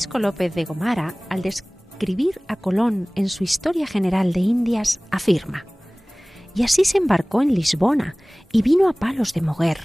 Francisco López de Gomara, al describir a Colón en su Historia General de Indias, afirma, y así se embarcó en Lisbona y vino a Palos de Moguer,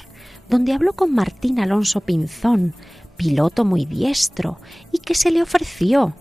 donde habló con Martín Alonso Pinzón, piloto muy diestro, y que se le ofreció,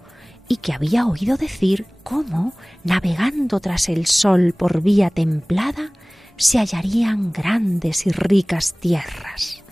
y que había oído decir cómo, navegando tras el sol por vía templada, se hallarían grandes y ricas tierras.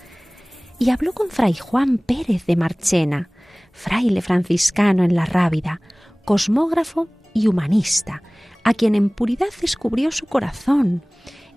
Y habló con Fray Juan Pérez de Marchena, fraile franciscano en la Rábida, cosmógrafo y humanista, a quien en puridad descubrió su corazón,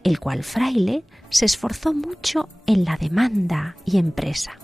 el cual fraile se esforzó mucho en la demanda y empresa.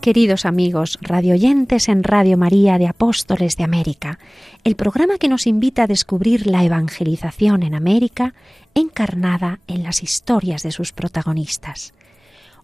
Queridos amigos, radioyentes en Radio María de Apóstoles de América, el programa que nos invita a descubrir la evangelización en América encarnada en las historias de sus protagonistas.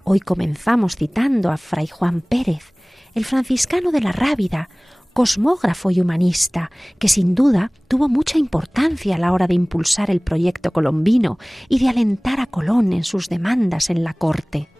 Hoy comenzamos citando a Fray Juan Pérez, el franciscano de la Rábida, cosmógrafo y humanista, que sin duda tuvo mucha importancia a la hora de impulsar el proyecto colombino y de alentar a Colón en sus demandas en la corte.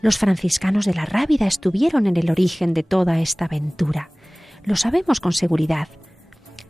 Los franciscanos de la Rábida estuvieron en el origen de toda esta aventura. Lo sabemos con seguridad.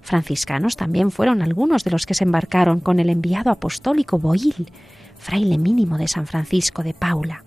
Franciscanos también fueron algunos de los que se embarcaron con el enviado apostólico Boil, fraile mínimo de San Francisco de Paula.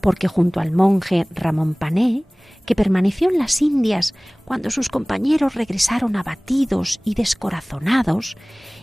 Porque junto al monje Ramón Pané, que permaneció en las Indias cuando sus compañeros regresaron abatidos y descorazonados,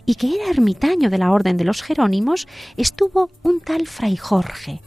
y que era ermitaño de la Orden de los Jerónimos, estuvo un tal Fray Jorge,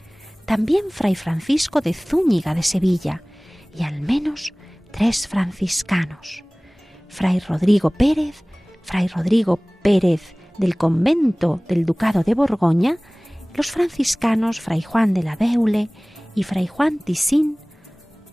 también Fray Francisco de Zúñiga de Sevilla, y al menos tres franciscanos. Fray Rodrigo Pérez, Fray Rodrigo Pérez del convento del Ducado de Borgoña, los franciscanos Fray Juan de la Beule y Fray Juan Tisín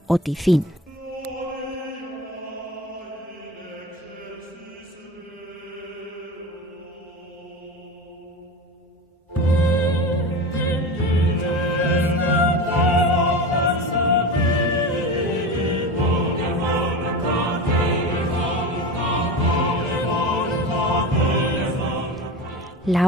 o Ticín.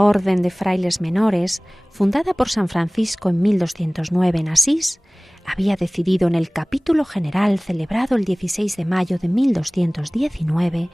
Orden de Frailes Menores, fundada por San Francisco en 1209 en Asís, había decidido en el capítulo general celebrado el 16 de mayo de 1219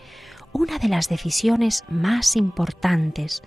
una de las decisiones más importantes,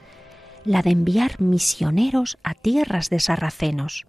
la de enviar misioneros a tierras de sarracenos,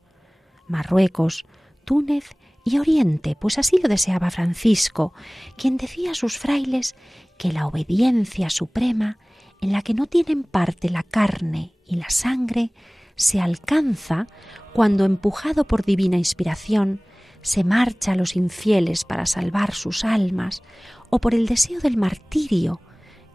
Marruecos, Túnez y Oriente, pues así lo deseaba Francisco, quien decía a sus frailes que la obediencia suprema en la que no tienen parte la carne y la sangre, se alcanza cuando, empujado por divina inspiración, se marcha a los infieles para salvar sus almas o por el deseo del martirio,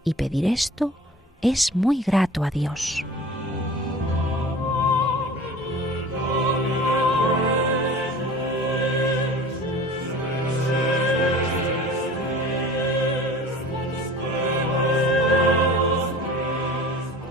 y pedir esto es muy grato a Dios.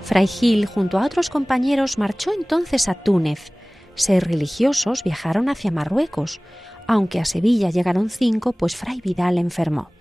Fray Gil, junto a otros compañeros, marchó entonces a Túnez. Seis religiosos viajaron hacia Marruecos, aunque a Sevilla llegaron cinco, pues Fray Vidal enfermó.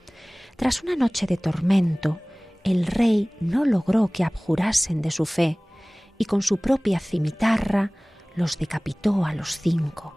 Tras una noche de tormento, el rey no logró que abjurasen de su fe y con su propia cimitarra los decapitó a los cinco.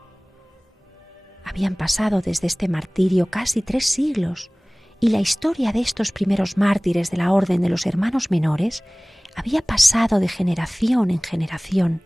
Habían pasado desde este martirio casi tres siglos y la historia de estos primeros mártires de la Orden de los Hermanos Menores había pasado de generación en generación,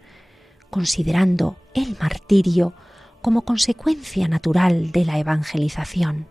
considerando el martirio como consecuencia natural de la evangelización.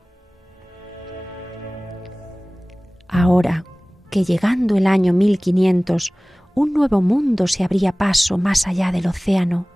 Ahora que llegando el año 1500 un nuevo mundo se abría paso más allá del océano,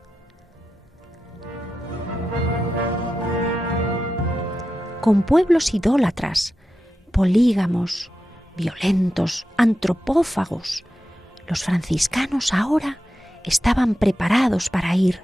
con pueblos idólatras, polígamos, violentos, antropófagos, Los franciscanos ahora estaban preparados para ir,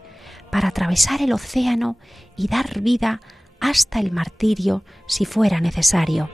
para atravesar el océano y dar vida hasta el martirio si fuera necesario.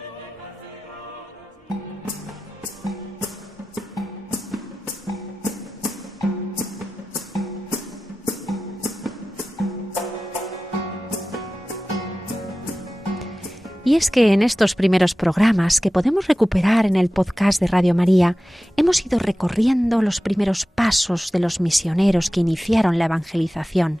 Y es que en estos primeros programas que podemos recuperar en el podcast de Radio María, hemos ido recorriendo los primeros pasos de los misioneros que iniciaron la evangelización.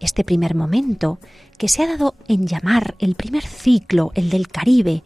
Este primer momento, que se ha dado en llamar el primer ciclo, el del Caribe,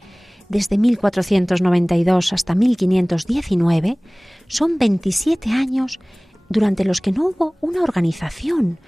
desde 1492 hasta 1519, son 27 años durante los que no hubo una organización,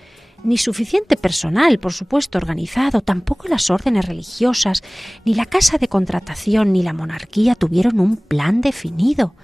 ni suficiente personal, por supuesto, organizado, tampoco las órdenes religiosas, ni la casa de contratación, ni la monarquía tuvieron un plan definido.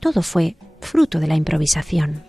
Todo fue fruto de la improvisación.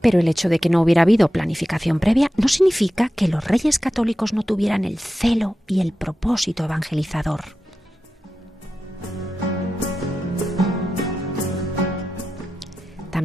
Pero el hecho de que no hubiera habido planificación previa no significa que los reyes católicos no tuvieran el celo y el propósito evangelizador.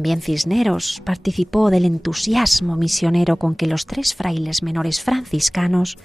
También Cisneros participó del entusiasmo misionero con que los tres frailes menores franciscanos,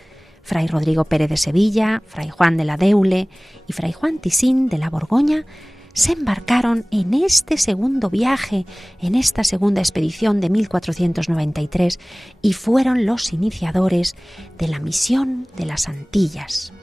Fray Rodrigo Pérez de Sevilla, Fray Juan de la Deule y Fray Juan Tisín de la Borgoña, se embarcaron en este segundo viaje, en esta segunda expedición de 1493, y fueron los iniciadores de la misión de las Antillas.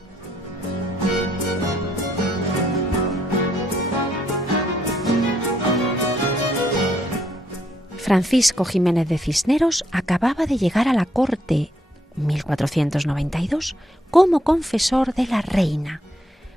Francisco Jiménez de Cisneros acababa de llegar a la corte 1492 como confesor de la reina,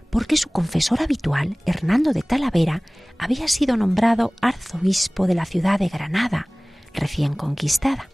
porque su confesor habitual, Hernando de Talavera, había sido nombrado arzobispo de la ciudad de Granada, recién conquistada.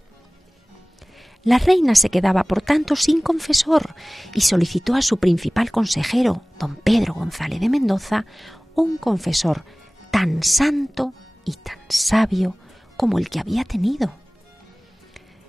La reina se quedaba, por tanto, sin confesor y solicitó a su principal consejero, don Pedro González de Mendoza, un confesor tan santo y tan sabio como el que había tenido.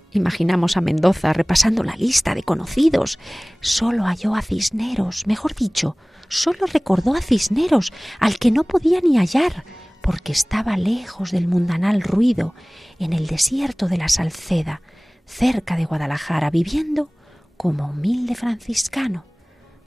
Imaginamos a Mendoza repasando la lista de conocidos. Solo halló a Cisneros, mejor dicho, solo recordó a Cisneros, al que no podía ni hallar, porque estaba lejos del mundanal ruido, en el desierto de la Salceda, cerca de Guadalajara, viviendo como humilde franciscano,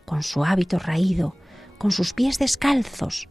con su hábito raído, con sus pies descalzos,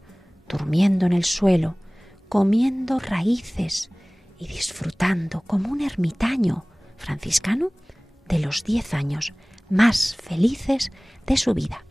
durmiendo en el suelo, comiendo raíces, y disfrutando como un ermitaño franciscano de los diez años más felices de su vida.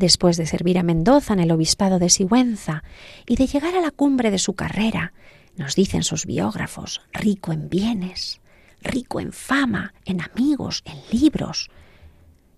Después de servir a Mendoza en el obispado de Sigüenza y de llegar a la cumbre de su carrera, nos dicen sus biógrafos, rico en bienes, rico en fama, en amigos, en libros,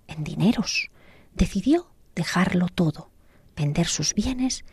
en dineros, decidió dejarlo todo, vender sus bienes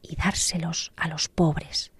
y dárselos a los pobres,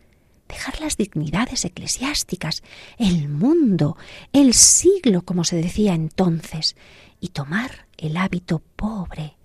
dejar las dignidades eclesiásticas, el mundo, el siglo, como se decía entonces, y tomar el hábito pobre,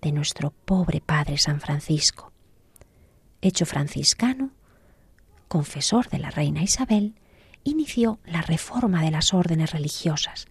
de nuestro pobre Padre San Francisco. Hecho franciscano, confesor de la reina Isabel, inició la reforma de las órdenes religiosas,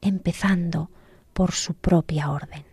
empezando por su propia orden.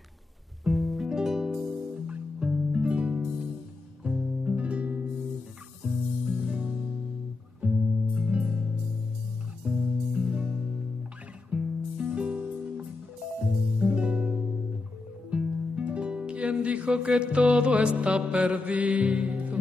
Dijo que todo está perdido.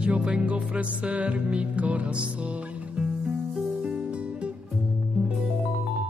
Yo vengo a ofrecer mi corazón.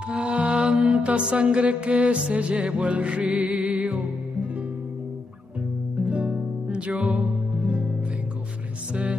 Tanta sangre que se llevó el río. Yo vengo a ofrecer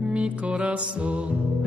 mi corazón.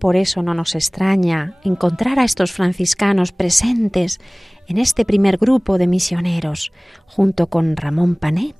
Por eso no nos extraña encontrar a estos franciscanos presentes en este primer grupo de misioneros, junto con Ramón Pané,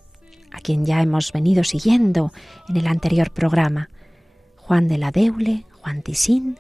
a quien ya hemos venido siguiendo en el anterior programa, Juan de la Deule, Juan Tisín,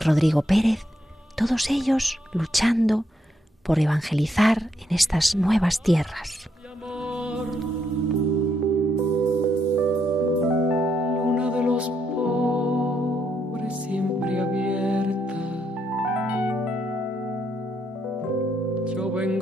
Rodrigo Pérez, todos ellos luchando por evangelizar en estas nuevas tierras.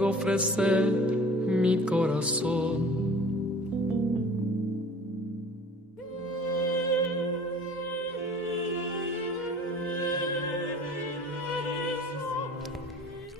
Ofrecer mi corazón.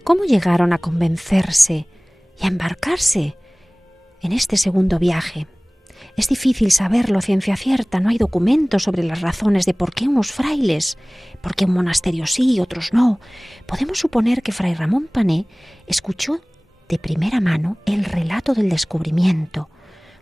¿Cómo llegaron a convencerse y a embarcarse en este segundo viaje? Es difícil saberlo a ciencia cierta, no hay documentos sobre las razones de por qué unos frailes, por qué un monasterio sí y otros no. Podemos suponer que Fray Ramón Pané escuchó de primera mano el relato del descubrimiento,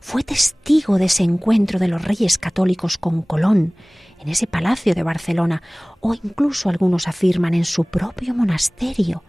fue testigo de ese encuentro de los reyes católicos con Colón en ese palacio de Barcelona, o incluso algunos afirman en su propio monasterio,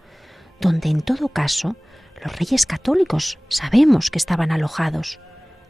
donde en todo caso los reyes católicos sabemos que estaban alojados,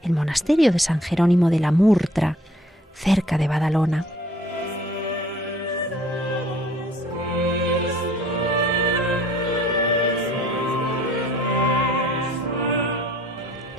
el monasterio de San Jerónimo de la Murtra, cerca de Badalona.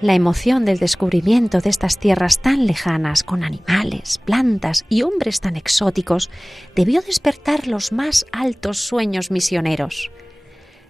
La emoción del descubrimiento de estas tierras tan lejanas, con animales, plantas y hombres tan exóticos, debió despertar los más altos sueños misioneros.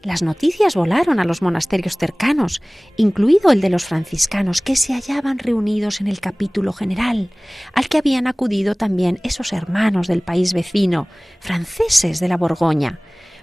Las noticias volaron a los monasterios cercanos, incluido el de los franciscanos, que se hallaban reunidos en el capítulo general, al que habían acudido también esos hermanos del país vecino, franceses de la Borgoña.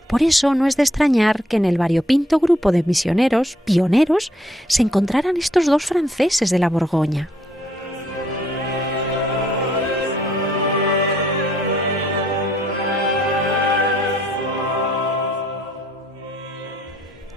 Por eso no es de extrañar que en el variopinto grupo de misioneros, pioneros, se encontraran estos dos franceses de la Borgoña.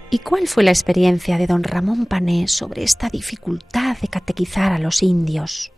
¿Y cuál fue la experiencia de don Ramón Pané sobre esta dificultad de catequizar a los indios?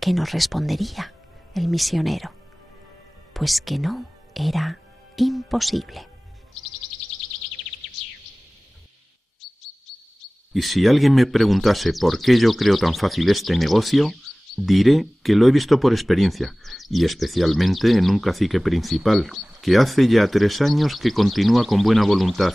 ¿Qué nos respondería el misionero? Pues que no era imposible. Y si alguien me preguntase por qué yo creo tan fácil este negocio, diré que lo he visto por experiencia, y especialmente en un cacique principal, que hace ya tres años que continúa con buena voluntad,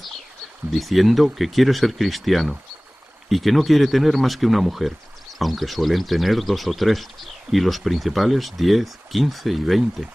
diciendo que quiere ser cristiano, y que no quiere tener más que una mujer, aunque suelen tener dos o tres, y los principales diez, quince y veinte.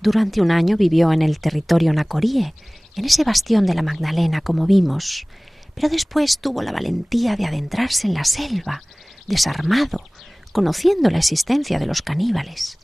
Durante un año vivió en el territorio nacoríe, en ese bastión de la Magdalena, como vimos, pero después tuvo la valentía de adentrarse en la selva, desarmado, conociendo la existencia de los caníbales.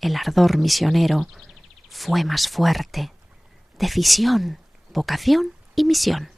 El ardor misionero fue más fuerte. Decisión, vocación y misión.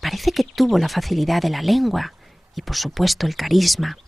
Parece que tuvo la facilidad de la lengua y por supuesto el carisma,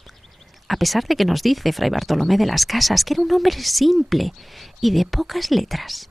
a pesar de que nos dice Fray Bartolomé de las Casas que era un hombre simple y de pocas letras.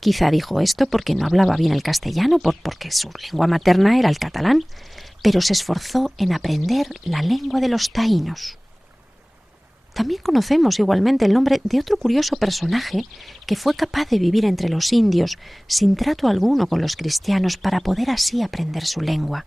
Quizá dijo esto porque no hablaba bien el castellano, porque su lengua materna era el catalán, pero se esforzó en aprender la lengua de los taínos. También conocemos igualmente el nombre de otro curioso personaje que fue capaz de vivir entre los indios sin trato alguno con los cristianos para poder así aprender su lengua.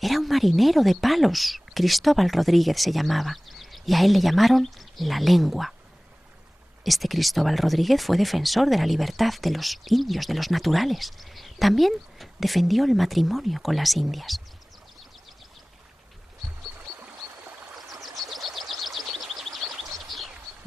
Era un marinero de palos, Cristóbal Rodríguez se llamaba, y a él le llamaron la lengua. Este Cristóbal Rodríguez fue defensor de la libertad de los indios, de los naturales. También defendió el matrimonio con las indias.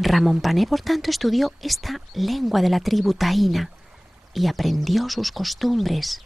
Ramón Pané, por tanto, estudió esta lengua de la tribu taína y aprendió sus costumbres,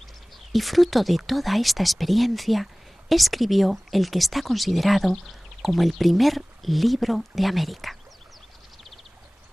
y fruto de toda esta experiencia escribió el que está considerado como el primer libro de América,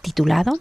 titulado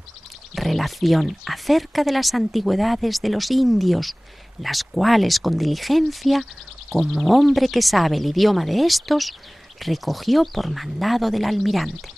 Relación acerca de las antigüedades de los indios, las cuales con diligencia, como hombre que sabe el idioma de estos, recogió por mandado del almirante.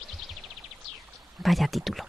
Vaya título.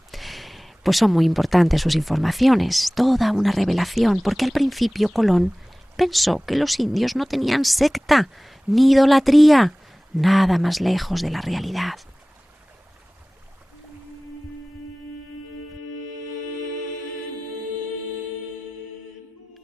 Pues son muy importantes sus informaciones, toda una revelación, porque al principio Colón pensó que los indios no tenían secta ni idolatría, nada más lejos de la realidad.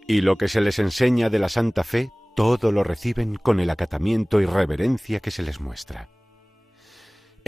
Y lo que se les enseña de la Santa Fe, todo lo reciben con el acatamiento y reverencia que se les muestra.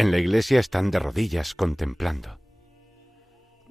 En la iglesia están de rodillas contemplando.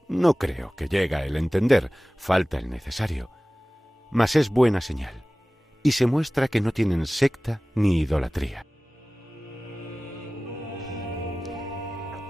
No creo que llega el entender, falta el necesario, mas es buena señal, y se muestra que no tienen secta ni idolatría.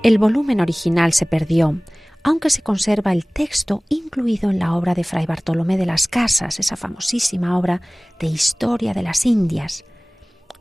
El volumen original se perdió, aunque se conserva el texto incluido en la obra de Fray Bartolomé de las Casas, esa famosísima obra de historia de las Indias.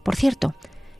Por cierto,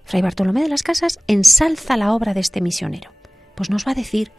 Fray Bartolomé de las Casas ensalza la obra de este misionero, pues nos va a decir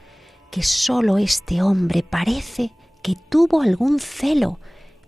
que sólo este hombre parece que tuvo algún celo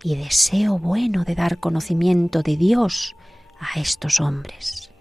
y deseo bueno de dar conocimiento de Dios a estos hombres.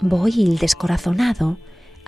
Boil, descorazonado,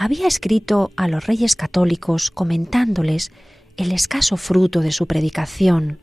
había escrito a los reyes católicos comentándoles el escaso fruto de su predicación,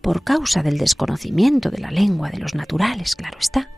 por causa del desconocimiento de la lengua de los naturales, claro está.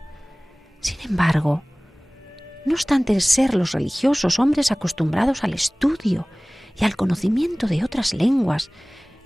Sin embargo, no obstante ser los religiosos hombres acostumbrados al estudio y al conocimiento de otras lenguas,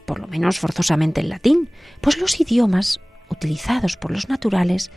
por lo menos forzosamente el latín, pues los idiomas utilizados por los naturales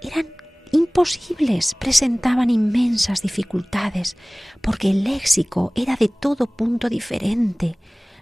eran imposibles, presentaban inmensas dificultades, porque el léxico era de todo punto diferente,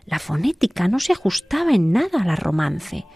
la fonética no se ajustaba en nada a la romance.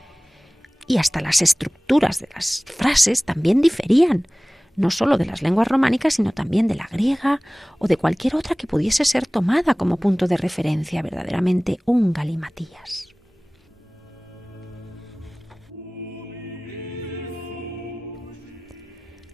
Y hasta las estructuras de las frases también diferían, no solo de las lenguas románicas, sino también de la griega o de cualquier otra que pudiese ser tomada como punto de referencia verdaderamente un galimatías.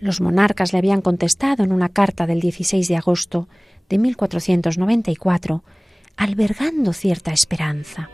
Los monarcas le habían contestado en una carta del 16 de agosto de 1494 albergando cierta esperanza.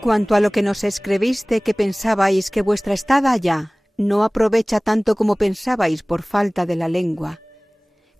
Cuanto a lo que nos escribiste que pensabais que vuestra estada allá no aprovecha tanto como pensabais por falta de la lengua,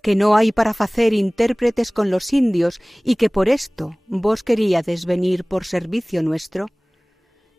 que no hay para hacer intérpretes con los indios y que por esto vos queríades venir por servicio nuestro,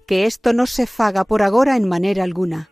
que esto no se faga por agora en manera alguna.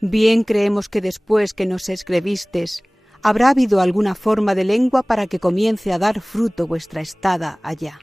Bien creemos que después que nos escribistes ¿Habrá habido alguna forma de lengua para que comience a dar fruto vuestra estada allá?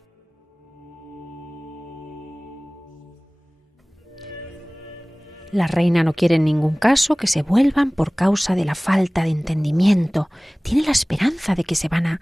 La reina no quiere en ningún caso que se vuelvan por causa de la falta de entendimiento. Tiene la esperanza de que se van a,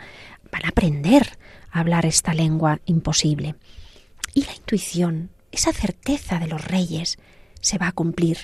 van a aprender a hablar esta lengua imposible. Y la intuición, esa certeza de los reyes, se va a cumplir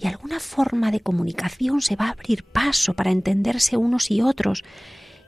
y alguna forma de comunicación se va a abrir paso para entenderse unos y otros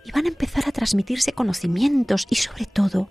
y van a empezar a transmitirse conocimientos y sobre todo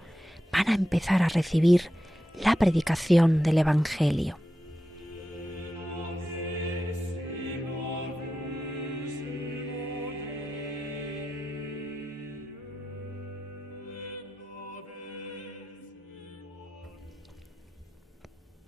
van a empezar a recibir la predicación del Evangelio.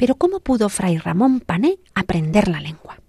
Pero ¿cómo pudo Fray Ramón Pané aprender la lengua?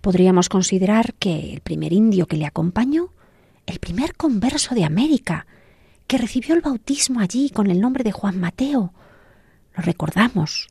Podríamos considerar que el primer indio que le acompañó, el primer converso de América, que recibió el bautismo allí con el nombre de Juan Mateo, lo recordamos.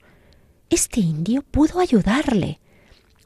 Este indio pudo ayudarle,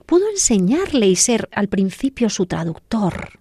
pudo enseñarle y ser al principio su traductor.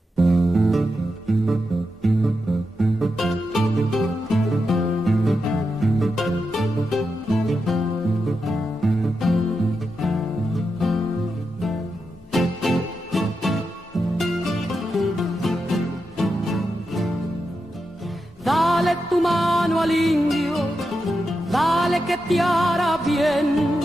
Hará bien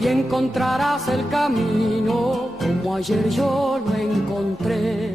y encontrarás el camino como ayer yo lo encontré.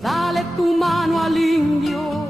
Dale tu mano al indio,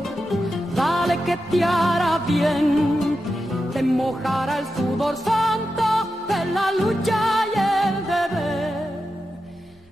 dale que te hará bien, te mojará el sudor santo de la lucha y el deber.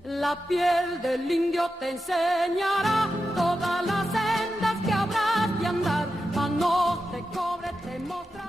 La piel del indio te enseñará todas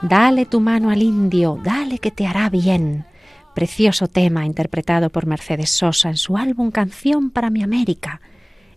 Dale tu mano al indio, dale que te hará bien. Precioso tema interpretado por Mercedes Sosa en su álbum Canción para mi América.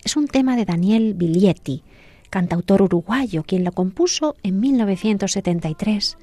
es un tema de Daniel Biglietti, cantautor uruguayo, quien lo compuso en 1973,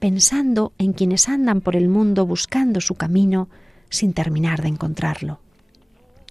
pensando en quienes andan por el mundo buscando su camino sin terminar de encontrarlo.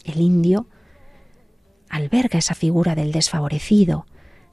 El indio alberga esa figura del desfavorecido,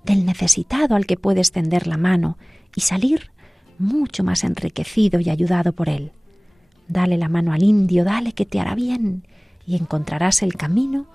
del necesitado al que puede extender la mano y salir mucho más enriquecido y ayudado por él. Dale la mano al indio, dale que te hará bien y encontrarás el camino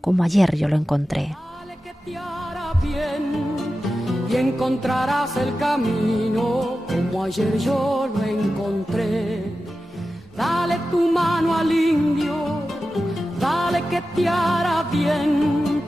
como ayer yo lo encontré. Dale que te hará bien y encontrarás el camino como ayer yo lo encontré. Dale tu mano al indio, dale que te hará bien,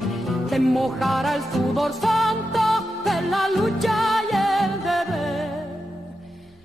te mojará el sudor santo de la lucha.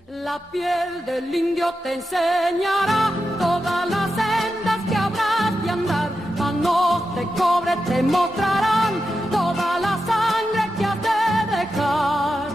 La piel del indio te enseñará todas las sendas que habrás de andar, manos de cobre te mostrarán toda la sangre que has de dejar.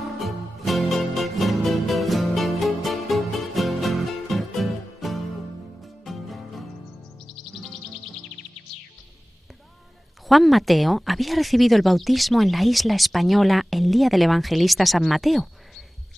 Juan Mateo había recibido el bautismo en la isla española el día del evangelista San Mateo,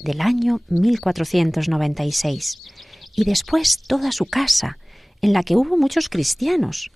del año 1496, y después toda su casa, en la que hubo muchos cristianos,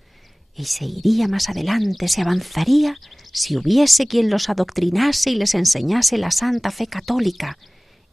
y se iría más adelante, se avanzaría, si hubiese quien los adoctrinase y les enseñase la santa fe católica,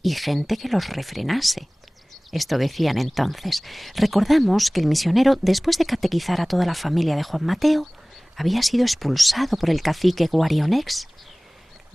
y gente que los refrenase. Esto decían entonces. Recordamos que el misionero, después de catequizar a toda la familia de Juan Mateo, había sido expulsado por el cacique Guarionex.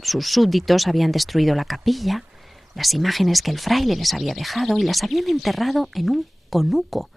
Sus súbditos habían destruido la capilla, las imágenes que el fraile les había dejado y las habían enterrado en un conuco,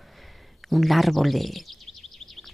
un árbol de,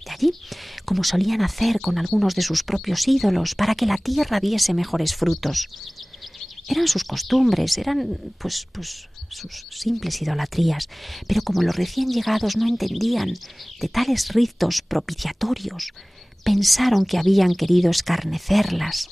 de allí, como solían hacer con algunos de sus propios ídolos, para que la tierra diese mejores frutos. Eran sus costumbres, eran pues, pues sus simples idolatrías, pero como los recién llegados no entendían de tales ritos propiciatorios, pensaron que habían querido escarnecerlas.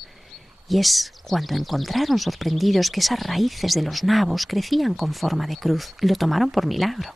Y es cuando encontraron sorprendidos que esas raíces de los nabos crecían con forma de cruz y lo tomaron por milagro.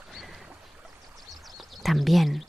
También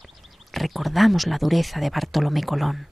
recordamos la dureza de Bartolomé Colón.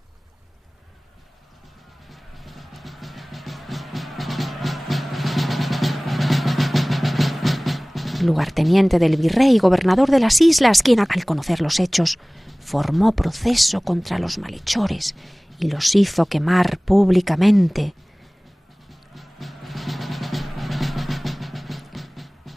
lugarteniente del virrey, gobernador de las islas, quien al conocer los hechos formó proceso contra los malhechores y los hizo quemar públicamente.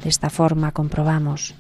De esta forma comprobamos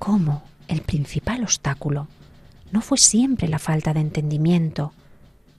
cómo el principal obstáculo no fue siempre la falta de entendimiento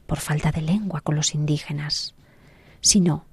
por falta de lengua con los indígenas, sino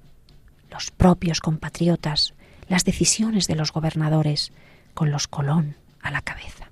los propios compatriotas, las decisiones de los gobernadores, con los Colón a la cabeza.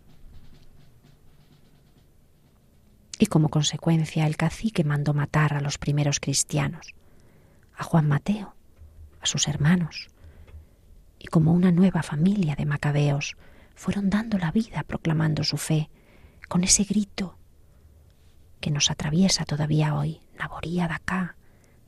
y como consecuencia el cacique mandó matar a los primeros cristianos, a Juan Mateo, a sus hermanos, y como una nueva familia de macabeos fueron dando la vida proclamando su fe con ese grito que nos atraviesa todavía hoy, Naboría de acá,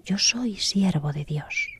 yo soy siervo de Dios.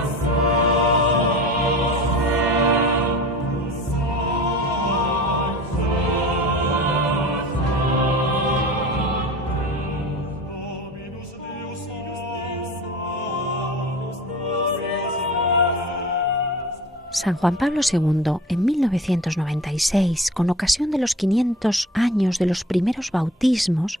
San Juan Pablo II, en 1996, con ocasión de los 500 años de los primeros bautismos,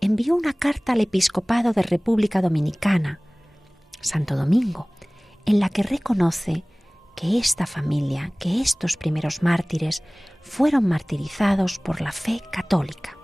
envió una carta al episcopado de República Dominicana, Santo Domingo, en la que reconoce que esta familia, que estos primeros mártires fueron martirizados por la fe católica.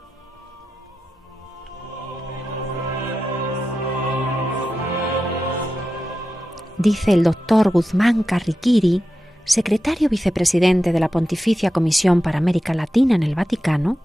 Dice el doctor Guzmán Carriquiri, secretario vicepresidente de la Pontificia Comisión para América Latina en el Vaticano,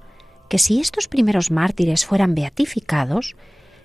que si estos primeros mártires fueran beatificados,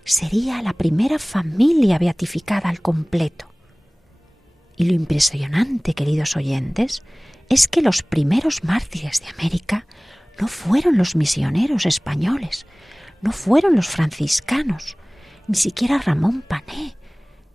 sería la primera familia beatificada al completo. Y lo impresionante, queridos oyentes, es que los primeros mártires de América no fueron los misioneros españoles, no fueron los franciscanos, ni siquiera Ramón Pané,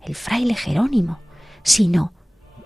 el fraile Jerónimo, sino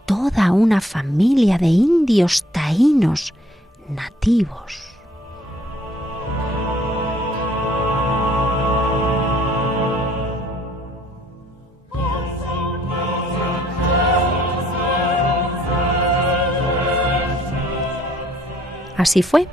toda una familia de indios taínos nativos. Así fue,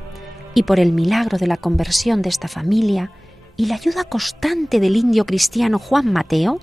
y por el milagro de la conversión de esta familia y la ayuda constante del indio cristiano Juan Mateo,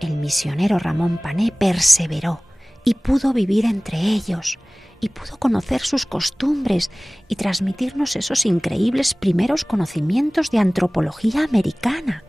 el misionero Ramón Pané perseveró y pudo vivir entre ellos, y pudo conocer sus costumbres y transmitirnos esos increíbles primeros conocimientos de antropología americana.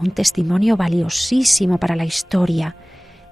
Un testimonio valiosísimo para la historia,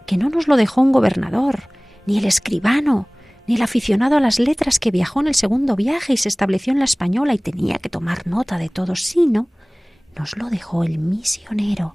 que no nos lo dejó un gobernador, ni el escribano, ni el aficionado a las letras que viajó en el segundo viaje y se estableció en la española y tenía que tomar nota de todo, sino nos lo dejó el misionero,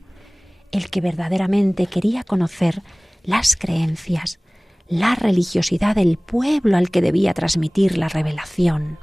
el que verdaderamente quería conocer las creencias, la religiosidad del pueblo al que debía transmitir la revelación.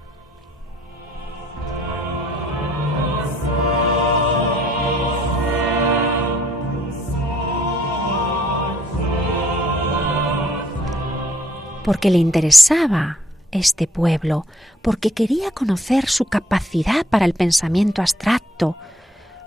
porque le interesaba este pueblo, porque quería conocer su capacidad para el pensamiento abstracto,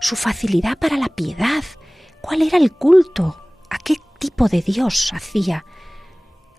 su facilidad para la piedad, cuál era el culto, a qué tipo de Dios hacía,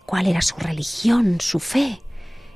cuál era su religión, su fe,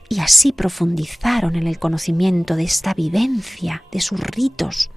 y así profundizaron en el conocimiento de esta vivencia, de sus ritos,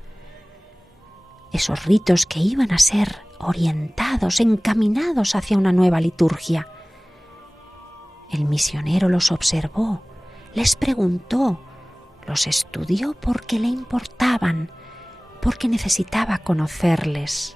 esos ritos que iban a ser orientados, encaminados hacia una nueva liturgia, el misionero los observó, les preguntó, los estudió porque le importaban, porque necesitaba conocerles,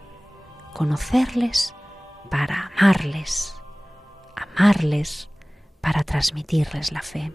conocerles para amarles, amarles para transmitirles la fe.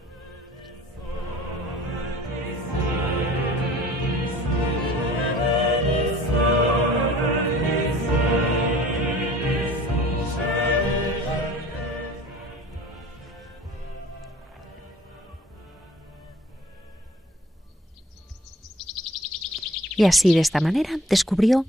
Y así de esta manera descubrió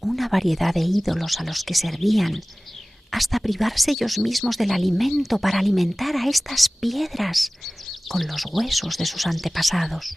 una variedad de ídolos a los que servían, hasta privarse ellos mismos del alimento para alimentar a estas piedras con los huesos de sus antepasados.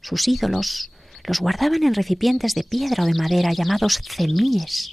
Sus ídolos los guardaban en recipientes de piedra o de madera llamados cemíes.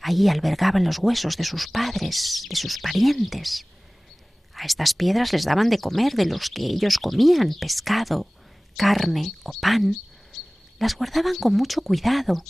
Allí albergaban los huesos de sus padres, de sus parientes. A estas piedras les daban de comer de los que ellos comían, pescado, carne o pan, las guardaban con mucho cuidado.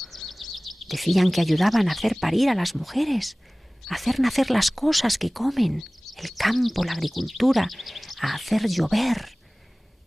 Decían que ayudaban a hacer parir a las mujeres, a hacer nacer las cosas que comen, el campo, la agricultura, a hacer llover.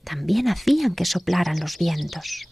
También hacían que soplaran los vientos.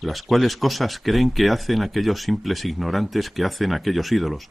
Las cuales cosas creen que hacen aquellos simples ignorantes que hacen aquellos ídolos,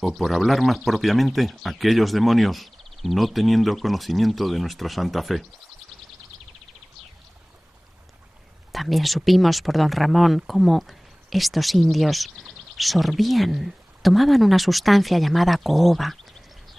o por hablar más propiamente, aquellos demonios, no teniendo conocimiento de nuestra santa fe. También supimos por don Ramón cómo estos indios sorbían, tomaban una sustancia llamada cooba,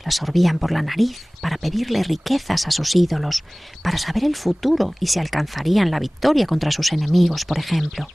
la sorbían por la nariz para pedirle riquezas a sus ídolos, para saber el futuro y si alcanzarían la victoria contra sus enemigos, por ejemplo.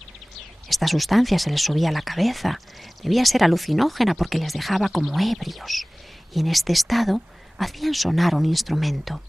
Esta sustancia se les subía a la cabeza, debía ser alucinógena porque les dejaba como ebrios, y en este estado hacían sonar un instrumento.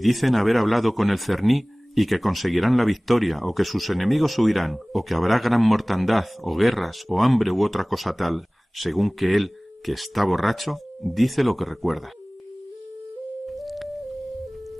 Dicen haber hablado con el Cerní y que conseguirán la victoria, o que sus enemigos huirán, o que habrá gran mortandad, o guerras, o hambre u otra cosa tal, según que él, que está borracho, dice lo que recuerda.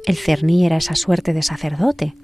El Cerní era esa suerte de sacerdote.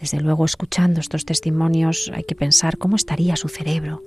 Desde luego, escuchando estos testimonios, hay que pensar cómo estaría su cerebro,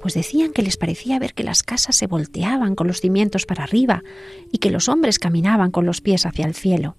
pues decían que les parecía ver que las casas se volteaban con los cimientos para arriba y que los hombres caminaban con los pies hacia el cielo.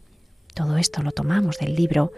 Todo esto lo tomamos del libro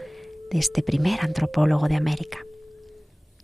de este primer antropólogo de América.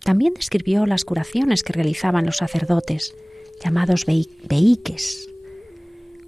También describió las curaciones que realizaban los sacerdotes, llamados veiques.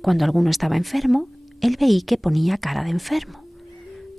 Cuando alguno estaba enfermo, el veique ponía cara de enfermo.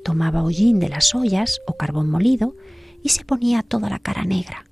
Tomaba hollín de las ollas o carbón molido y se ponía toda la cara negra.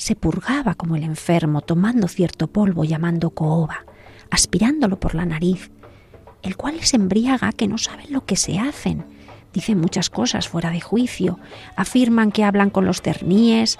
se purgaba como el enfermo, tomando cierto polvo llamando cohoba, aspirándolo por la nariz, el cual les embriaga que no saben lo que se hacen. Dicen muchas cosas fuera de juicio, afirman que hablan con los cerníes,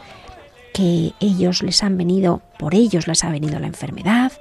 que ellos les han venido, por ellos les ha venido la enfermedad,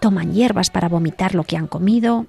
toman hierbas para vomitar lo que han comido.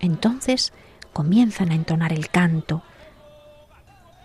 Entonces comienzan a entonar el canto,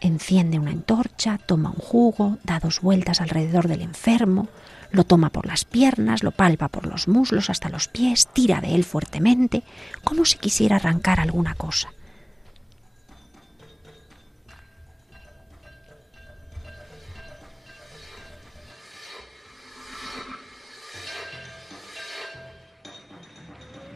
enciende una antorcha, toma un jugo, da dos vueltas alrededor del enfermo, lo toma por las piernas, lo palpa por los muslos hasta los pies, tira de él fuertemente, como si quisiera arrancar alguna cosa.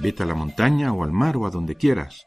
Vete a la montaña o al mar o a donde quieras.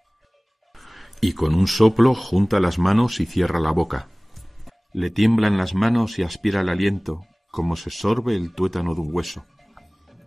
Y con un soplo junta las manos y cierra la boca. Le tiemblan las manos y aspira el aliento, como se sorbe el tuétano de un hueso.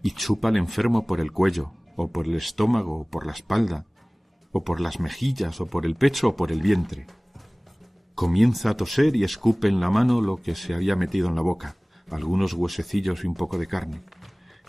Y chupa al enfermo por el cuello, o por el estómago, o por la espalda, o por las mejillas, o por el pecho, o por el vientre. Comienza a toser y escupe en la mano lo que se había metido en la boca, algunos huesecillos y un poco de carne.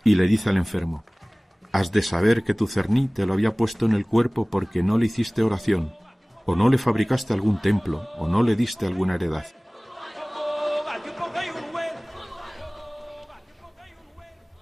Y le dice al enfermo, Has de saber que tu cerní te lo había puesto en el cuerpo porque no le hiciste oración, o no le fabricaste algún templo, o no le diste alguna heredad.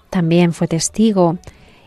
También fue testigo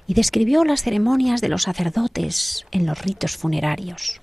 y describió las ceremonias de los sacerdotes en los ritos funerarios,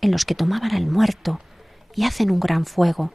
en los que tomaban al muerto y hacen un gran fuego,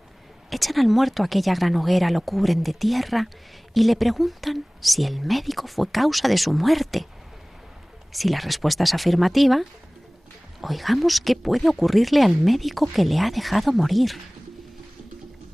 echan al muerto aquella gran hoguera, lo cubren de tierra y le preguntan si el médico fue causa de su muerte. Si la respuesta es afirmativa, oigamos qué puede ocurrirle al médico que le ha dejado morir.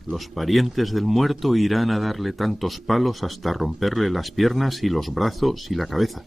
Los parientes del muerto irán a darle tantos palos hasta romperle las piernas y los brazos y la cabeza,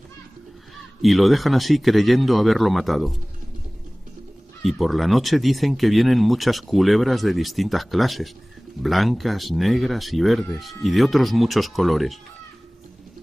y lo dejan así creyendo haberlo matado. Y por la noche dicen que vienen muchas culebras de distintas clases, blancas, negras y verdes, y de otros muchos colores.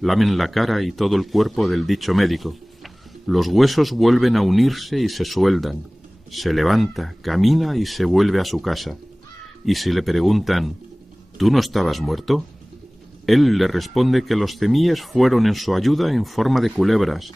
Lamen la cara y todo el cuerpo del dicho médico. Los huesos vuelven a unirse y se sueldan. Se levanta, camina y se vuelve a su casa. Y si le preguntan, ¿tú no estabas muerto? Él le responde que los temíes fueron en su ayuda en forma de culebras,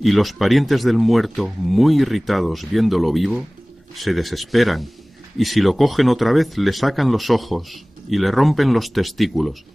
y los parientes del muerto, muy irritados viéndolo vivo, se desesperan y si lo cogen otra vez le sacan los ojos y le rompen los testículos,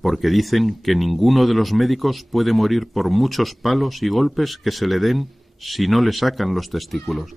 porque dicen que ninguno de los médicos puede morir por muchos palos y golpes que se le den si no le sacan los testículos.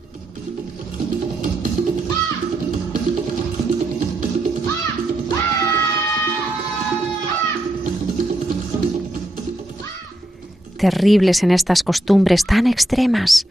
Terribles en estas costumbres tan extremas,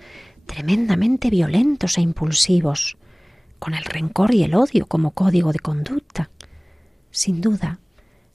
tremendamente violentos e impulsivos con el rencor y el odio como código de conducta. Sin duda,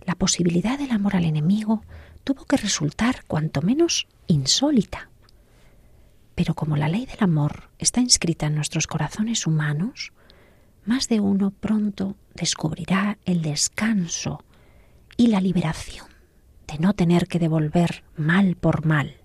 la posibilidad del amor al enemigo tuvo que resultar cuanto menos insólita. Pero como la ley del amor está inscrita en nuestros corazones humanos, más de uno pronto descubrirá el descanso y la liberación de no tener que devolver mal por mal.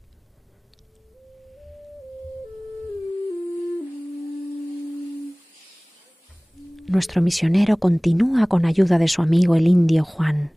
nuestro misionero continúa con ayuda de su amigo el indio Juan,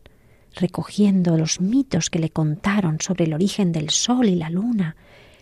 recogiendo los mitos que le contaron sobre el origen del sol y la luna,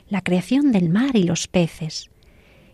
la creación del mar y los peces.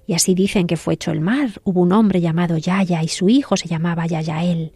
Y así dicen que fue hecho el mar, hubo un hombre llamado Yaya y su hijo se llamaba Yayael.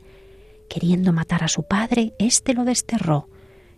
Queriendo matar a su padre, éste lo desterró.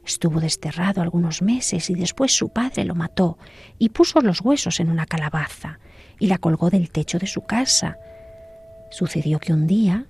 Estuvo desterrado algunos meses y después su padre lo mató y puso los huesos en una calabaza y la colgó del techo de su casa Sucedió que un día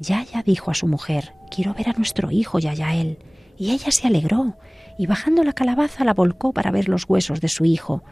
Yaya dijo a su mujer, quiero ver a nuestro hijo Yayael, y ella se alegró, y bajando la calabaza la volcó para ver los huesos de su hijo,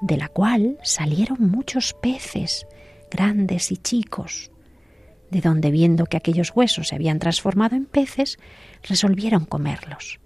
de la cual salieron muchos peces, grandes y chicos, de donde viendo que aquellos huesos se habían transformado en peces, resolvieron comerlos.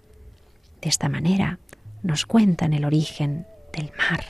De esta manera nos cuentan el origen del mar,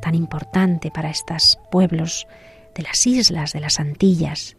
tan importante para estos pueblos de las islas de las Antillas,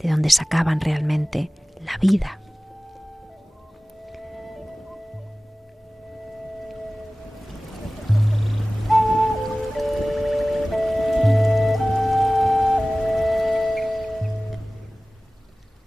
de donde sacaban realmente la vida.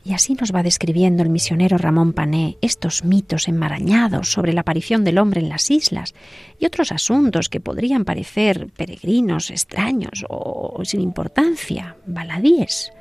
Y así nos va describiendo el misionero Ramón Pané estos mitos enmarañados sobre la aparición del hombre en las islas y otros asuntos que podrían parecer peregrinos, extraños o sin importancia, baladíes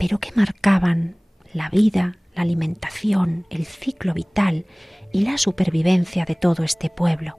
pero que marcaban la vida, la alimentación, el ciclo vital y la supervivencia de todo este pueblo.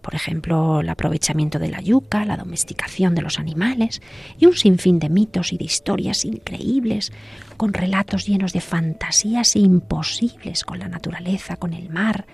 Por ejemplo, el aprovechamiento de la yuca, la domesticación de los animales y un sinfín de mitos y de historias increíbles, con relatos llenos de fantasías imposibles con la naturaleza, con el mar,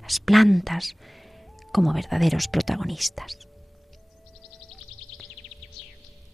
las plantas, como verdaderos protagonistas.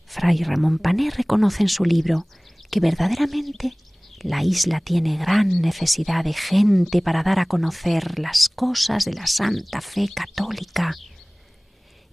Fray Ramón Pané reconoce en su libro que verdaderamente la isla tiene gran necesidad de gente para dar a conocer las cosas de la Santa Fe católica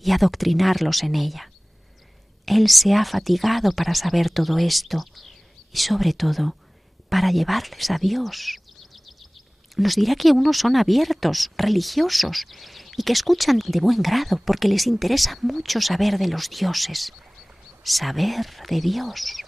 y adoctrinarlos en ella. Él se ha fatigado para saber todo esto y sobre todo para llevarles a Dios. Nos dirá que unos son abiertos, religiosos, y que escuchan de buen grado porque les interesa mucho saber de los dioses, saber de Dios.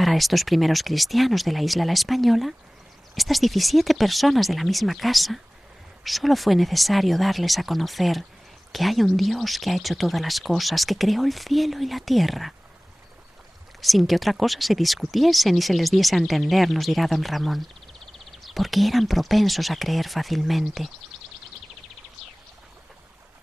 Para estos primeros cristianos de la isla La Española, estas 17 personas de la misma casa, solo fue necesario darles a conocer que hay un Dios que ha hecho todas las cosas, que creó el cielo y la tierra, sin que otra cosa se discutiese ni se les diese a entender, nos dirá don Ramón, porque eran propensos a creer fácilmente.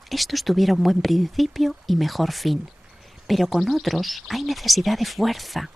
Estos tuvieron buen principio y mejor fin, pero con otros hay necesidad de fuerza,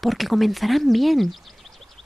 porque comenzarán bien,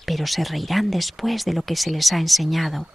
pero se reirán después de lo que se les ha enseñado.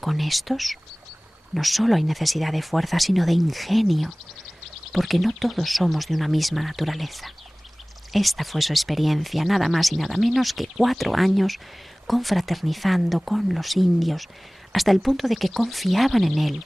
Con estos no solo hay necesidad de fuerza, sino de ingenio, porque no todos somos de una misma naturaleza. Esta fue su experiencia, nada más y nada menos que cuatro años confraternizando con los indios, hasta el punto de que confiaban en él,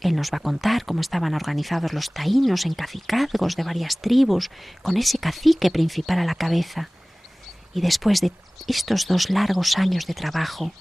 él nos va a contar cómo estaban organizados los taínos en cacicazgos de varias tribus, con ese cacique principal a la cabeza. Y después de estos dos largos años de trabajo,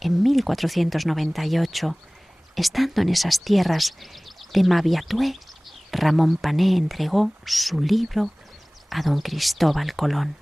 en 1498, estando en esas tierras de Maviatué, Ramón Pané entregó su libro a don Cristóbal Colón.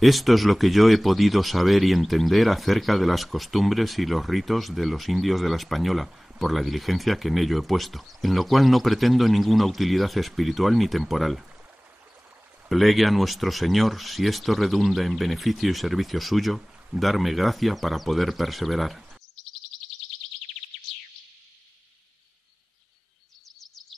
Esto es lo que yo he podido saber y entender acerca de las costumbres y los ritos de los indios de la Española, por la diligencia que en ello he puesto, en lo cual no pretendo ninguna utilidad espiritual ni temporal. Plegue a nuestro Señor, si esto redunda en beneficio y servicio suyo, darme gracia para poder perseverar.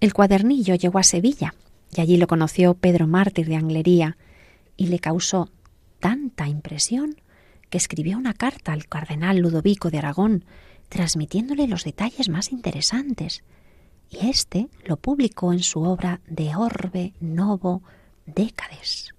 El cuadernillo llegó a Sevilla y allí lo conoció Pedro Mártir de Anglería y le causó tanta impresión que escribió una carta al cardenal Ludovico de Aragón, transmitiéndole los detalles más interesantes, y éste lo publicó en su obra De Orbe Novo Décades,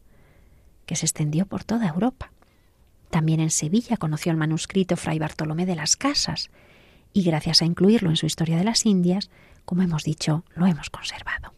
que se extendió por toda Europa. También en Sevilla conoció el manuscrito Fray Bartolomé de las Casas, y gracias a incluirlo en su Historia de las Indias, como hemos dicho, lo hemos conservado.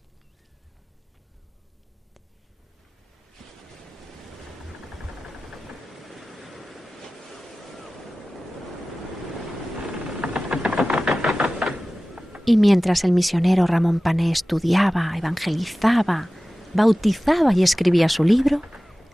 Y mientras el misionero Ramón Pané estudiaba, evangelizaba, bautizaba y escribía su libro,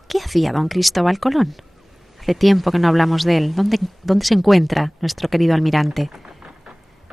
¿qué hacía don Cristóbal Colón? Hace tiempo que no hablamos de él. ¿Dónde, ¿Dónde se encuentra nuestro querido almirante?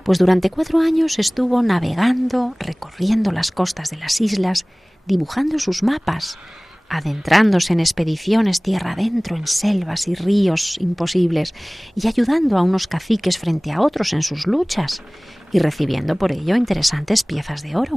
Pues durante cuatro años estuvo navegando, recorriendo las costas de las islas, dibujando sus mapas, adentrándose en expediciones tierra adentro, en selvas y ríos imposibles, y ayudando a unos caciques frente a otros en sus luchas, y recibiendo por ello interesantes piezas de oro.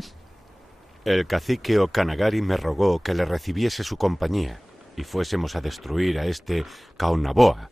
El cacique Okanagari me rogó que le recibiese su compañía y fuésemos a destruir a este Kaunaboa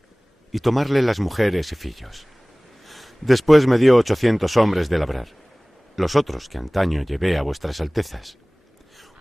y tomarle las mujeres y fillos. Después me dio ochocientos hombres de labrar, los otros que antaño llevé a vuestras altezas.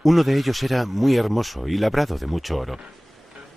Uno de ellos era muy hermoso y labrado de mucho oro.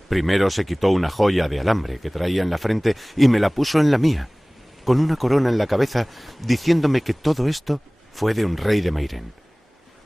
Primero se quitó una joya de alambre que traía en la frente y me la puso en la mía, con una corona en la cabeza, diciéndome que todo esto fue de un rey de Mairén.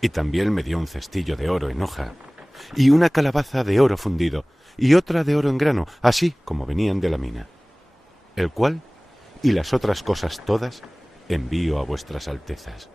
Y también me dio un cestillo de oro en hoja, y una calabaza de oro fundido, y otra de oro en grano, así como venían de la mina. El cual, y las otras cosas todas, envío a vuestras altezas.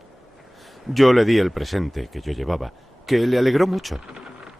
Yo le di el presente que yo llevaba, que le alegró mucho,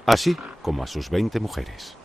así como a sus veinte mujeres.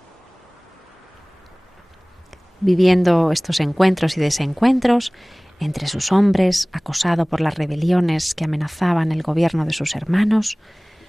Viviendo estos encuentros y desencuentros entre sus hombres, acosado por las rebeliones que amenazaban el gobierno de sus hermanos,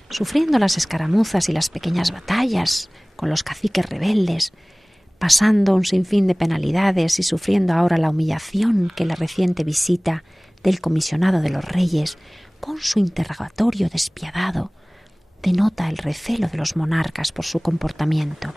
sufriendo las escaramuzas y las pequeñas batallas con los caciques rebeldes, pasando un sinfín de penalidades y sufriendo ahora la humillación que la reciente visita del comisionado de los reyes, con su interrogatorio despiadado, denota el recelo de los monarcas por su comportamiento.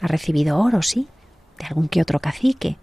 Ha recibido oro, sí, de algún que otro cacique,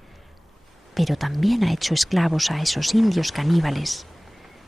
pero también ha hecho esclavos a esos indios caníbales.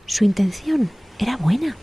Su intención era buena,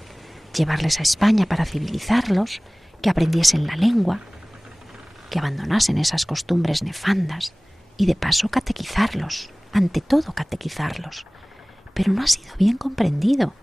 llevarles a España para civilizarlos, que aprendiesen la lengua, que abandonasen esas costumbres nefandas y de paso catequizarlos, ante todo catequizarlos. Pero no ha sido bien comprendido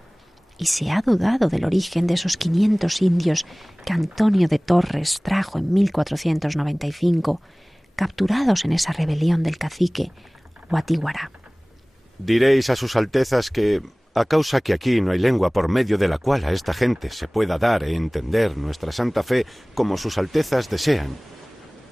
y se ha dudado del origen de esos 500 indios que Antonio de Torres trajo en 1495, capturados en esa rebelión del cacique Guatiguará. Diréis a sus altezas que, a causa que aquí no hay lengua por medio de la cual a esta gente se pueda dar e entender nuestra santa fe como sus altezas desean,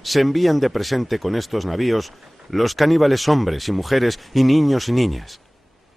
se envían de presente con estos navíos los caníbales hombres y mujeres y niños y niñas,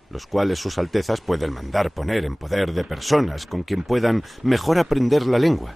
los cuales sus altezas pueden mandar poner en poder de personas con quien puedan mejor aprender la lengua,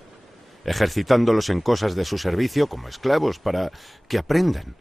ejercitándolos en cosas de su servicio como esclavos para que aprendan,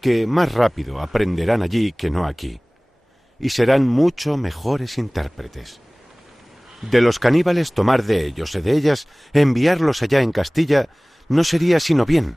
que más rápido aprenderán allí que no aquí, y serán mucho mejores intérpretes. De los caníbales tomar de ellos y de ellas, enviarlos allá en Castilla, no sería sino bien,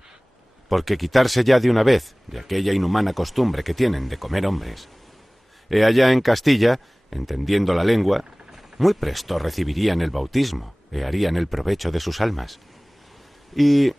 porque quitarse ya de una vez de aquella inhumana costumbre que tienen de comer hombres. He allá en Castilla, entendiendo la lengua, muy presto recibirían el bautismo e harían el provecho de sus almas. Y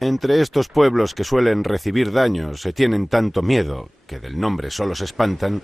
entre estos pueblos que suelen recibir daños se tienen tanto miedo que del nombre solo se espantan,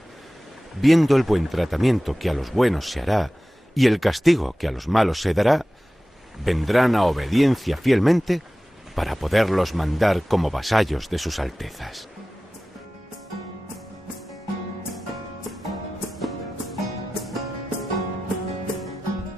viendo el buen tratamiento que a los buenos se hará y el castigo que a los malos se dará, vendrán a obediencia fielmente para poderlos mandar como vasallos de sus altezas.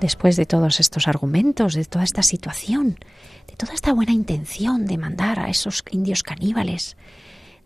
Después de todos estos argumentos, de toda esta situación, de toda esta buena intención de mandar a esos indios caníbales,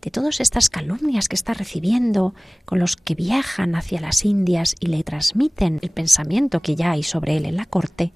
de todas estas calumnias que está recibiendo con los que viajan hacia las Indias y le transmiten el pensamiento que ya hay sobre él en la corte,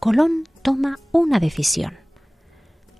Colón toma una decisión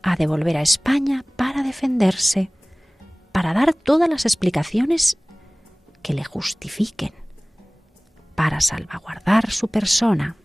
a devolver a España para defenderse, para dar todas las explicaciones que le justifiquen, para salvaguardar su persona.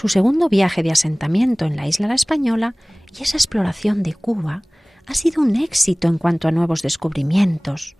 Su segundo viaje de asentamiento en la isla La Española y esa exploración de Cuba ha sido un éxito en cuanto a nuevos descubrimientos,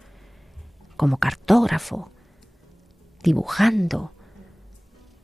como cartógrafo, dibujando,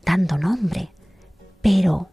dando nombre, pero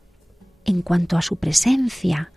en cuanto a su presencia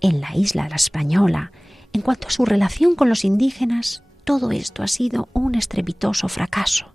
en la isla la española, en cuanto a su relación con los indígenas, todo esto ha sido un estrepitoso fracaso.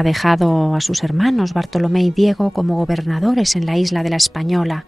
Ha dejado a sus hermanos Bartolomé y Diego como gobernadores en la isla de la Española,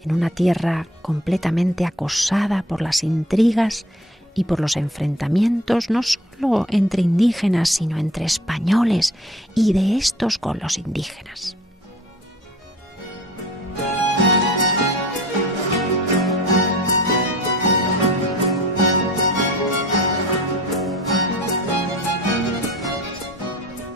en una tierra completamente acosada por las intrigas y por los enfrentamientos no solo entre indígenas, sino entre españoles y de estos con los indígenas.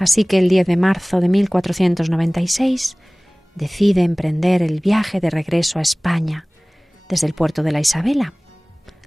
Así que el 10 de marzo de 1496 decide emprender el viaje de regreso a España desde el puerto de la Isabela,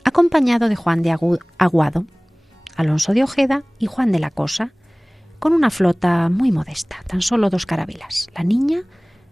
acompañado de Juan de Aguado, Alonso de Ojeda y Juan de la Cosa, con una flota muy modesta, tan solo dos carabelas, la Niña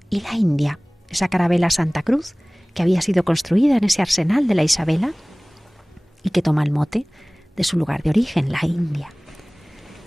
y la India, esa carabela Santa Cruz que había sido construida en ese arsenal de la Isabela y que toma el mote de su lugar de origen, la India.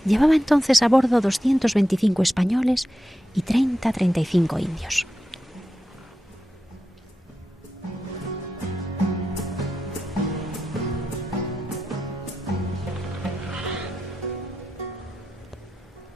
Llevaba entonces a bordo 225 españoles y 30-35 indios.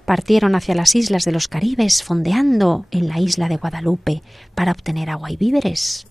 partieron hacia las islas de los Caribes, fondeando en la isla de Guadalupe para obtener agua y víveres.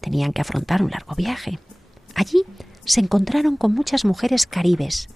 Tenían que afrontar un largo viaje. Allí se encontraron con muchas mujeres caribes,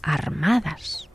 armadas,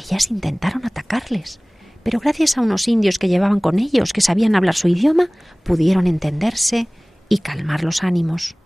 ellas intentaron atacarles, pero gracias a unos indios que llevaban con ellos, que sabían hablar su idioma, pudieron entenderse y calmar los ánimos.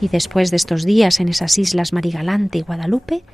Y después de estos días en esas islas Marigalante y Guadalupe,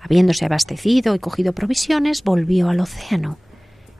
habiéndose abastecido y cogido provisiones, volvió al océano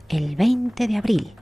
el 20 de abril.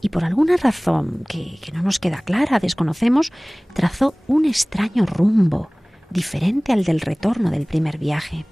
Y por alguna razón que, que no nos queda clara, desconocemos, trazó un extraño rumbo, diferente al del retorno del primer viaje.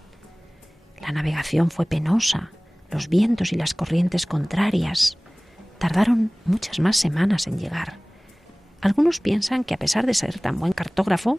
La navegación fue penosa, los vientos y las corrientes contrarias. Tardaron muchas más semanas en llegar. Algunos piensan que a pesar de ser tan buen cartógrafo,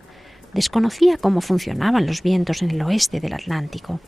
desconocía cómo funcionaban los vientos en el oeste del Atlántico.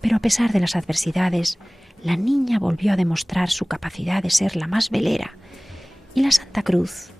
Pero a pesar de las adversidades, la niña volvió a demostrar su capacidad de ser la más velera y la Santa Cruz,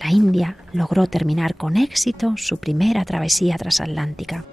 la India, logró terminar con éxito su primera travesía transatlántica.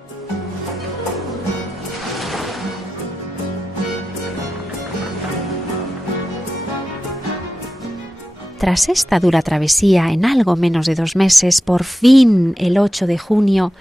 Tras esta dura travesía, en algo menos de dos meses, por fin, el 8 de junio,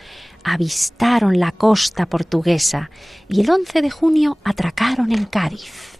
avistaron la costa portuguesa y el 11 de junio atracaron en Cádiz.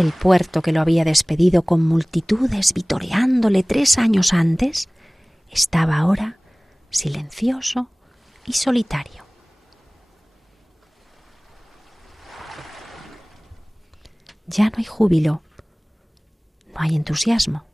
El puerto que lo había despedido con multitudes vitoreándole tres años antes estaba ahora silencioso y solitario. Ya no hay júbilo, no hay entusiasmo.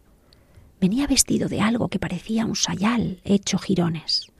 Venía vestido de algo que parecía un sayal hecho jirones.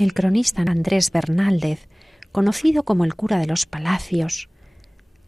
El cronista Andrés Bernaldez conocido como el cura de los palacios,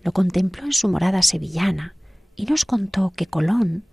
lo contempló en su morada sevillana y nos contó que Colón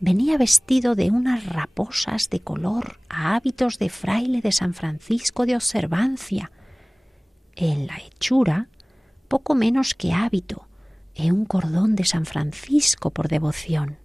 venía vestido de unas raposas de color a hábitos de fraile de San Francisco de observancia, en la hechura poco menos que hábito, e un cordón de San Francisco por devoción.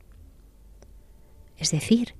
Es decir,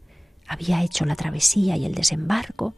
había hecho la travesía y el desembarco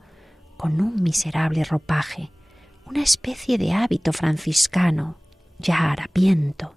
con un miserable ropaje, una especie de hábito franciscano, ya harapiento.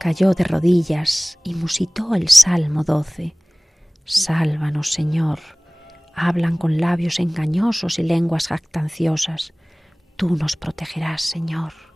Cayó de rodillas y musitó el Salmo 12. Sálvanos, Señor. Hablan con labios engañosos y lenguas jactanciosas. Tú nos protegerás, Señor.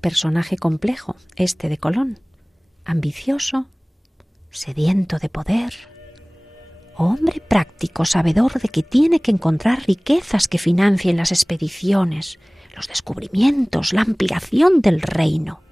Personaje complejo, este de Colón, ambicioso, sediento de poder, hombre práctico, sabedor de que tiene que encontrar riquezas que financien las expediciones, los descubrimientos, la ampliación del reino.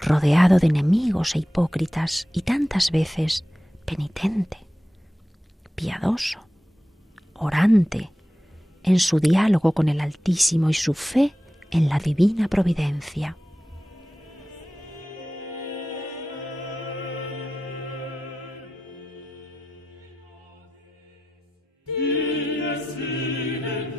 Rodeado de enemigos e hipócritas y tantas veces penitente, piadoso, orante, en su diálogo con el Altísimo y su fe en la divina providencia.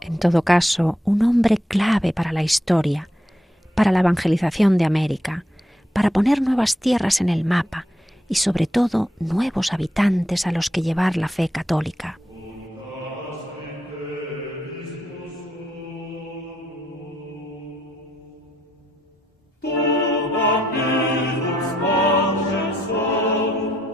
En todo caso, un hombre clave para la historia, para la evangelización de América, para poner nuevas tierras en el mapa y sobre todo nuevos habitantes a los que llevar la fe católica.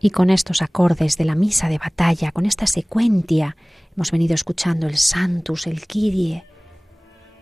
Y con estos acordes de la misa de batalla, con esta secuencia, hemos venido escuchando el Santus, el Kyrie,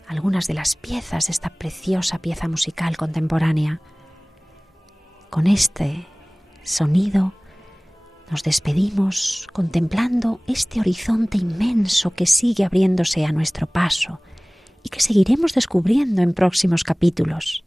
algunas de las piezas de esta preciosa pieza musical contemporánea. Con este sonido nos despedimos contemplando este horizonte inmenso que sigue abriéndose a nuestro paso y que seguiremos descubriendo en próximos capítulos.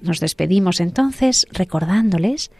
Nos despedimos entonces recordándoles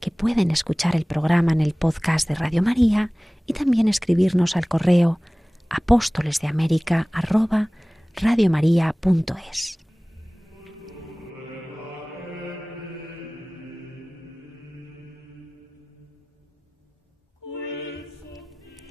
que pueden escuchar el programa en el podcast de Radio María y también escribirnos al correo apóstoles de América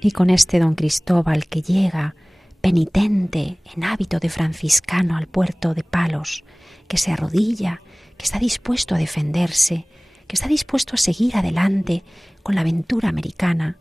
Y con este don Cristóbal que llega penitente en hábito de franciscano al puerto de Palos, que se arrodilla, que está dispuesto a defenderse, que está dispuesto a seguir adelante con la aventura americana,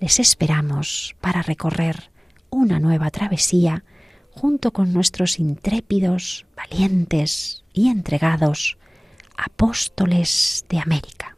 les esperamos para recorrer una nueva travesía junto con nuestros intrépidos, valientes y entregados apóstoles de América.